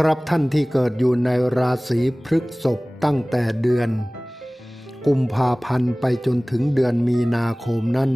ครับท่านที่เกิดอยู่ในราศีพฤษภตั้งแต่เดือน กุมภาพันธ์ไปจนถึงเดือนมีนาคมนั้น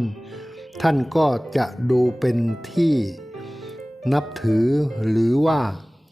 ท่านก็จะดูเป็นที่นับถือหรือว่า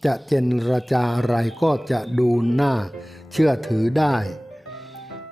จะเจนรจาอะไรก็จะดูหน้าเชื่อถือได้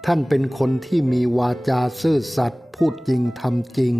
ท่านเป็นคนที่มีวาจาซื่อสัตย์พูดจริงทำจริง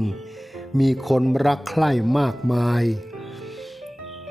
มีคนรักใคร่มากมาย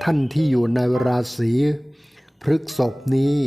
ท่านที่อยู่ในราศี พฤกษภนี้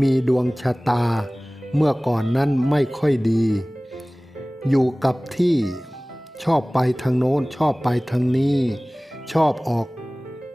มีดวงชะตา เมื่อก่อนนั้นไม่ค่อยดี อยู่กับที่ชอบไปทางโน้นชอบไปทางนี้ ชอบออก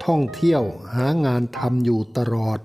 ท่องเที่ยวหางานทำอยู่ตลอด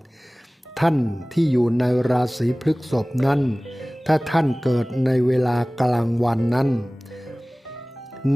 ท่านที่อยู่ในราศีพฤกษภนั้น ถ้าท่านเกิดในเวลากลางวันนั้น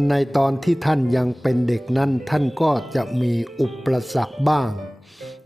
ในตอนที่ท่านยังเป็นเด็กนั้นท่านก็จะมีอุปสรรคบ้าง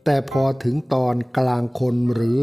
แต่พอถึงตอนกลางคนหรือ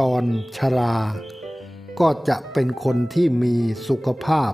ตอนชรา ก็จะเป็นคนที่มีสุขภาพ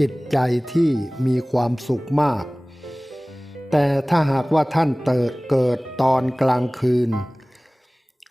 จิตใจที่มีความสุขมาก แต่ถ้าหากว่าท่านเติดเกิดตอนกลางคืน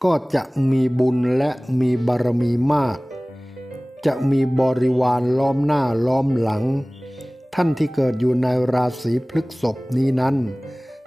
ก็จะมีบุญและมีบารมีมาก จะมีบริวารล้อมหน้าล้อมหลัง ท่านที่เกิดอยู่ในราศีพฤกษภนี้นั้น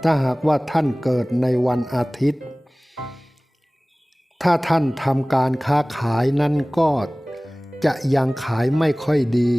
ถ้าหากว่าท่านเกิดในวันอาทิตย์ ถ้าท่านทำการค้าขายนั้นก็จะยังขายไม่ค่อยดี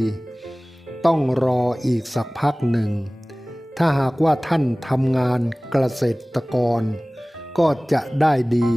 ต้องรออีกสักพักหนึ่ง ถ้าหากว่าท่านทำงานเกษตรกร ก็จะได้ดี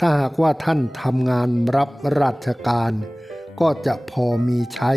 ถ้าหากว่าท่านทำงานรับราชการ ก็จะพอมีใช้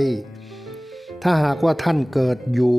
ถ้าหากว่าท่านเกิดอยู่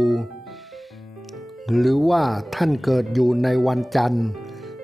หรือว่าท่านเกิดอยู่ในวันจันทร์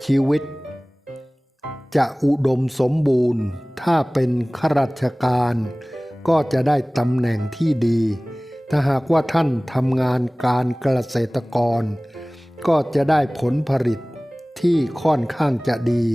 ชีวิต จะอุดมสมบูรณ์ ถ้าเป็นข้าราชการ ก็จะได้ตำแหน่งที่ดี ถ้าหากว่าท่านทำงานการเกษตรกร ก็จะได้ผลผลิตที่ค่อนข้างจะดี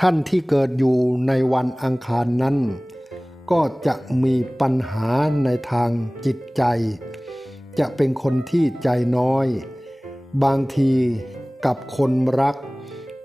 ท่านที่เกิดอยู่ในวันอังคารนั้น ก็จะมีปัญหาในทางจิตใจ จะเป็นคนที่ใจน้อย บางทีกับคนรัก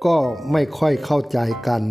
ก็ไม่ค่อยเข้าใจกัน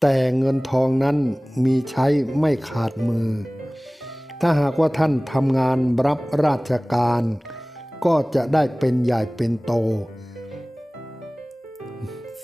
แต่เงินทองนั้นมีใช้ไม่ขาดมือ ถ้าหากว่าท่านทำงานรับราชการ ก็จะได้เป็นใหญ่เป็นโต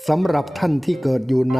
สำหรับท่านที่เกิดอยู่ใน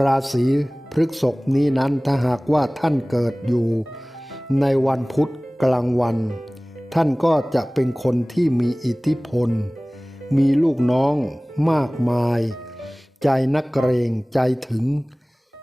ราศีพฤกษภนี้นั้นถ้าหากว่าท่านเกิดอยู่ในวันพุธ กลางวัน ท่านก็จะเป็นคนที่มีอิทธิพล มีลูกน้องมากมาย ใจนักเกรงใจถึง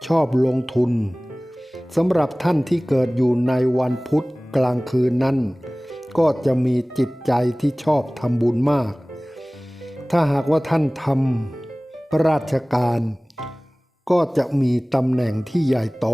ชอบลงทุนสำหรับท่านที่เกิดอยู่ในวันพุธกลางคืนนั้น ก็จะมีจิตใจที่ชอบทำบุญมาก ถ้าหากว่าท่านทำราชการ ก็จะมีตำแหน่งที่ใหญ่โต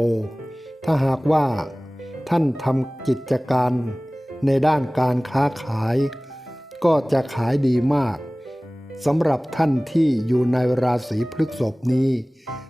ถ้าหากว่า ท่านทำกิจการในด้านการค้าขาย ก็จะขายดีมากสำหรับท่านที่อยู่ในราศีพฤษภนี้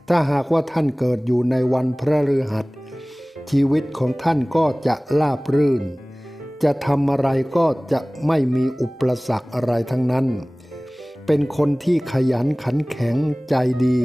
ถ้าหากว่าท่านเกิดอยู่ในวันพระฤหัส ชีวิตของท่านก็จะราบรื่น จะทำอะไรก็จะไม่มีอุปสรรคอะไรทั้งนั้น เป็นคนที่ขยันขันแข็งใจดี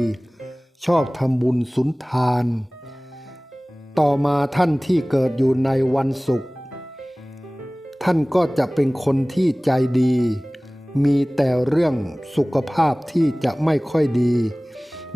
ชอบทำบุญสุนทาน ต่อมาท่านที่เกิดอยู่ในวันศุกร์ท่านก็จะเป็นคนที่ใจดี มีแต่เรื่องสุขภาพที่จะไม่ค่อยดี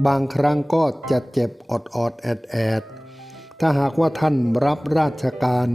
บางครั้งก็จะเจ็บอดอดแอดแอดถ้าหากว่าท่านรับราชการ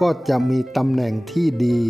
ก็จะมีตำแหน่งที่ดี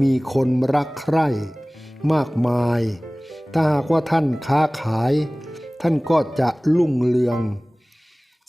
มีคนรักใคร่ มากมาย ถ้าหากว่าท่านค้าขาย ท่านก็จะรุ่งเรือง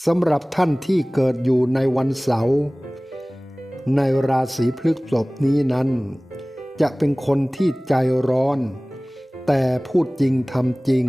สำหรับท่านที่เกิดอยู่ในวันเสาร์ในราศีพฤษภนี้นั้น จะเป็นคนที่ใจร้อน แต่พูดจริงทำจริง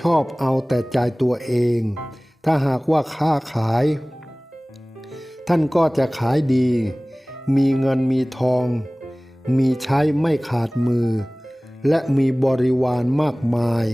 ชอบเอาแต่ใจตัวเอง ถ้าหากว่าค้าขาย ท่านก็จะขายดี มีเงินมีทอง มีใช้ไม่ขาดมือ และมีบริวารมากมาย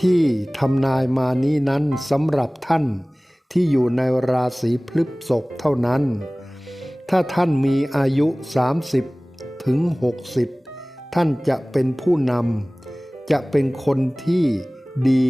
ที่ทำนายมานี้นั้นสำหรับท่านที่อยู่ในราศีพฤษภเท่านั้น ถ้าท่านมีอายุ 30 ถึง 60 ท่านจะเป็นผู้นำ จะเป็นคนที่ดี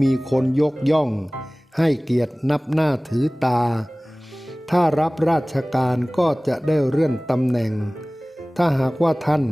มีคนยกย่อง ให้เกียรตินับหน้าถือตา ถ้ารับราชการก็จะได้เลื่อนตำแหน่ง ถ้าหากว่าท่าน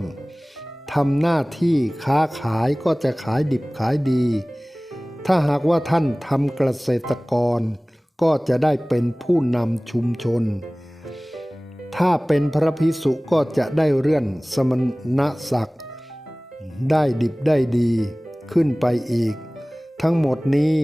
ทำหน้าที่ค้าขายก็จะขายดิบขายดี ถ้าหากว่าท่านทำเกษตรกร ก็จะได้เป็นผู้นำชุมชน ถ้าเป็นพระพิสุก็จะได้เลื่อนสมณศักดิ์ได้ดิบได้ดีขึ้นไปอีก ทั้งหมดนี้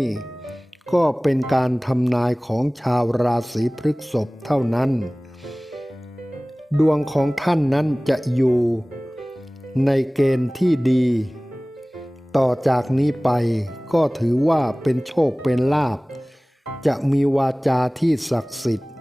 ก็เป็นการทำนายของชาวราศีพฤกษภเท่านั้น ดวงของท่านนั้นจะอยู่ในเกณฑ์ที่ดี ต่อจากนี้ไปก็ถือว่าเป็นโชคเป็นลาภจะมีวาจาที่ศักดิ์สิทธิ์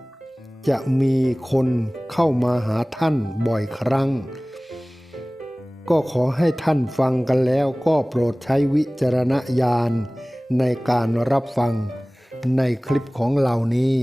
จะมีคนเข้ามาหาท่านบ่อยครั้ง ก็ขอให้ท่านฟังกันแล้วก็โปรดใช้วิจารณญาณในการรับฟังในคลิปของเหล่านี้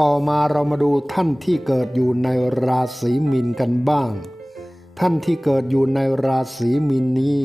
ต่อมาเรามาดูท่านที่เกิดอยู่ในราศีมินกันบ้าง ท่านที่เกิดอยู่ในราศีมินนี้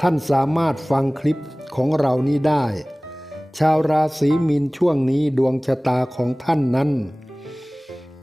ท่านสามารถฟังคลิปของเรานี้ได้ ชาวราศีมินช่วงนี้ดวงชะตาของท่านนั้น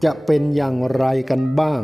จะเป็นอย่างไรกันบ้าง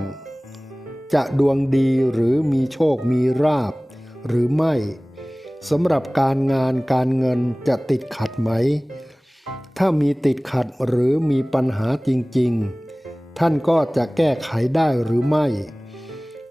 จะดวงดีหรือมีโชคมีราบ หรือไม่สำหรับการงานการเงินจะติดขัดไหม ถ้ามีติดขัดหรือมีปัญหาจริง ๆ ท่านก็จะแก้ไขได้หรือไม่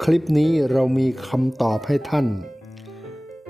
คลิปนี้เรามีคำตอบให้ท่าน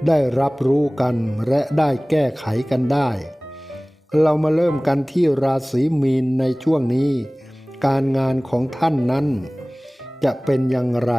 ได้รับรู้กันและได้แก้ไขกันได้ เรามาเริ่มกันที่ราศีมีนในช่วงนี้ การงานของท่านนั้น จะเป็นอย่างไร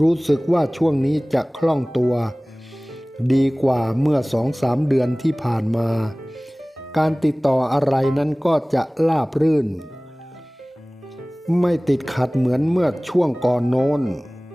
รู้สึกว่าช่วงนี้จะคล่องตัว ดีกว่าเมื่อสองสามเดือนที่ผ่านมา การติดต่ออะไรนั้นก็จะลาบรื่น ไม่ติดขัดเหมือนเมื่อช่วงก่อนโน้น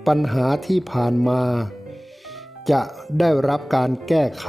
ปัญหาที่ผ่านมา จะได้รับการแก้ไข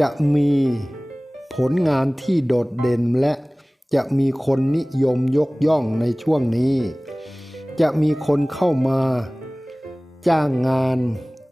จะมีผลงานที่โดดเด่นและจะมีคนนิยมยกย่องในช่วงนี้ จะมีคนเข้ามา จ้างงาน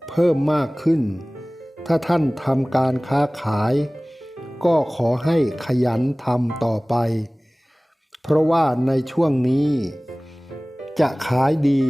เพิ่มมากขึ้น ถ้าท่านทำการค้าขาย ก็ขอให้ขยันทำต่อไป เพราะว่าในช่วงนี้ จะขายดี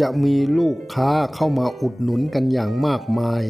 จะมีลูกค้าเข้ามาอุดหนุนกันอย่างมากมาย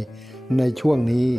ในช่วงนี้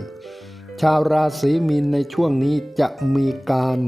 ชาวราศีมีนในช่วงนี้จะมีการ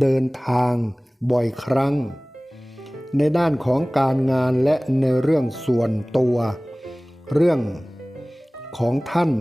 เดินทางบ่อยครั้ง ในด้านของการงานและในเรื่องส่วนตัว เรื่องของท่าน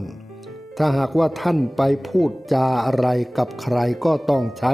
ถ้าหากว่าท่านไปพูดจาอะไรกับใครก็ต้องใช้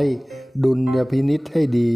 ดุลยพินิษให้ดี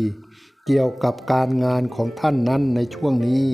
เกี่ยวกับการงานของท่านนั้นในช่วงนี้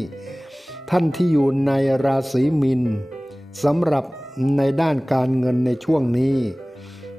ท่านที่อยู่ในราศีมินสำหรับในด้านการเงินในช่วงนี้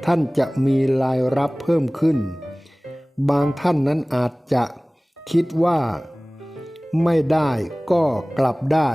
ท่านจะมีรายรับเพิ่มขึ้น บางท่านนั้นอาจจะคิดว่า ไม่ได้ก็กลับได้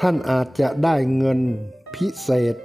ท่านอาจจะได้เงินพิเศษ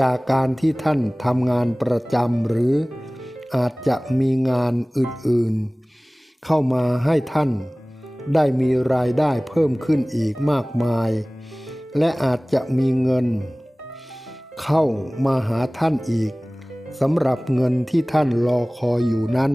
จากการที่ท่านทำงานประจำหรืออาจจะมีงานอื่นๆ เข้ามาให้ท่าน ได้มีรายได้เพิ่มขึ้นอีกมากมาย และอาจจะมีเงิน เข้ามาหาท่านอีกสำหรับเงินที่ท่านรอคอยอยู่นั้น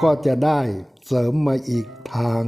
ก็จะได้เสริมมาอีกทาง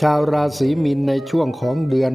ชาวราศีมินในช่วงของเดือน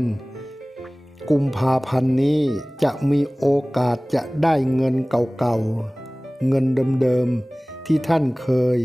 กุมภาพันธ์นี้จะมีโอกาสจะได้เงินเก่าๆ เงินเดิมๆ ที่ท่านเคย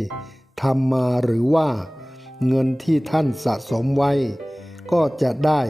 ทำมาหรือว่า เงินที่ท่านสะสมไว้ ก็จะได้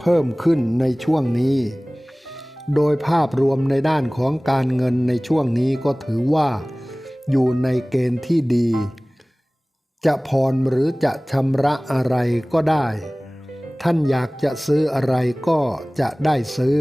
เพิ่มขึ้นในช่วงนี้ โดยภาพรวมในด้านของการเงินในช่วงนี้ก็ถือว่า อยู่ในเกณฑ์ที่ดี จะผ่อนหรือจะชำระอะไรก็ได้ ท่านอยากจะซื้ออะไรก็จะได้ซื้อ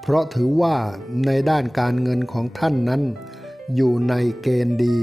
เพราะถือว่าในด้านการเงินของท่านนั้น อยู่ในเกณฑ์ดี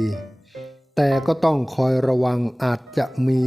แต่ก็ต้องคอยระวังอาจจะมี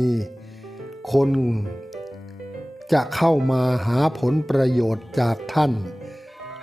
คน จะเข้ามาหาผลประโยชน์จากท่าน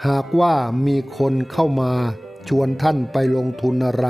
หากว่ามีคนเข้ามาชวนท่านไปลงทุนอะไร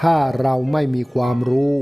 ถ้าเราไม่มีความรู้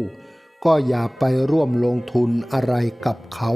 ก็อย่าไปร่วมลงทุนอะไรกับเขา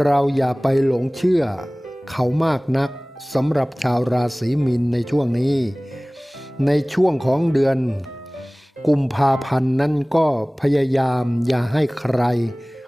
เราอย่าไปหลงเชื่อ เขามากนักสำหรับชาวราศีมินในช่วงนี้ ในช่วงของเดือน กุมภาพันธ์นั้นก็พยายามอย่าให้ใคร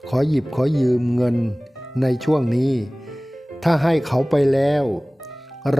ขอหยิบขอยืมเงินในช่วงนี้ ถ้าให้เขาไปแล้ว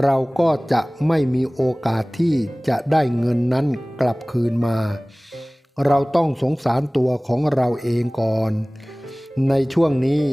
เราก็จะไม่มีโอกาสที่จะได้เงินนั้นกลับคืนมา เราต้องสงสารตัวของเราเองก่อน ในช่วงนี้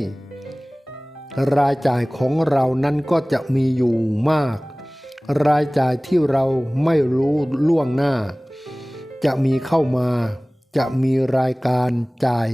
รายจ่ายของเรานั้นก็จะมีอยู่มาก รายจ่ายที่เราไม่รู้ล่วงหน้า จะมีเข้ามา จะมีรายการจ่าย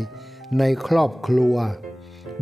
ในครอบครัว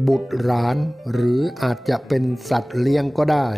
บุตรหลานหรืออาจจะเป็นสัตว์เลี้ยงก็ได้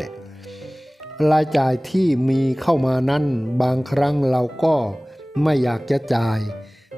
รายจ่ายที่มีเข้ามานั้นบางครั้งเราก็ไม่อยากจะจ่าย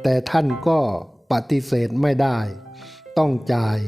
แต่ท่านก็ปฏิเสธไม่ได้ ต้องจ่าย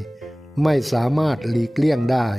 ไม่สามารถหลีกเลี่ยงได้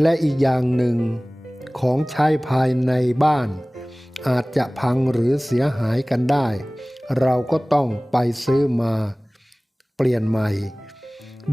และอีกอย่างหนึ่งของใช้ภายในบ้าน อาจจะพังหรือเสียหายกันได้ เราก็ต้องไปซื้อมาเปลี่ยนใหม่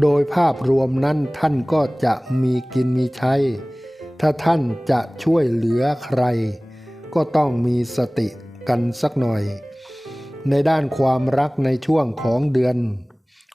โดยภาพรวมนั้นท่านก็จะมีกินมีใช้ ถ้าท่านจะช่วยเหลือใคร ก็ต้องมีสติกันสักหน่อย ในด้านความรักในช่วงของเดือน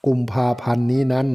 กุมภาพันธ์นี้นั้น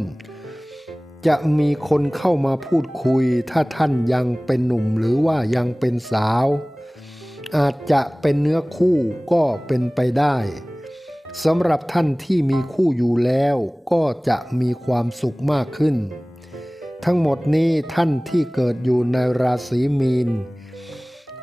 จะมีคนเข้ามาพูดคุย ถ้าท่านยังเป็นหนุ่มหรือว่ายังเป็นสาว อาจจะเป็นเนื้อคู่ก็เป็นไปได้สำหรับท่านที่มีคู่อยู่แล้วก็จะมีความสุขมากขึ้น ทั้งหมดนี้ท่านที่เกิดอยู่ในราศีมีน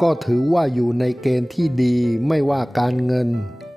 ก็ถือว่าอยู่ในเกณฑ์ที่ดีไม่ว่าการเงิน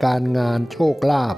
การงานโชคลาภ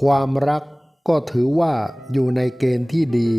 ความรักก็ถือว่าอยู่ในเกณฑ์ที่ดี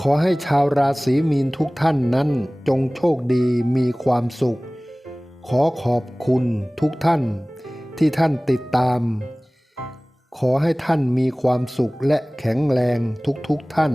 ขอให้ชาวราศีมีนทุกท่านนั้นจงโชคดีมีความสุข ขอขอบคุณทุกท่านที่ท่านติดตาม ขอให้ท่านมีความสุขและแข็งแรงทุกๆทท่าน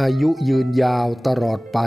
อายุยืนยาวตลอดไป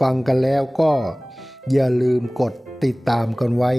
ฟังกันแล้วก็อย่าลืมกดติดตามกันไว้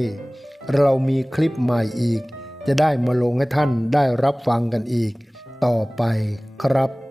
เรามีคลิปใหม่อีก จะได้มาลงให้ท่านได้รับฟังกันอีก ต่อไปครับ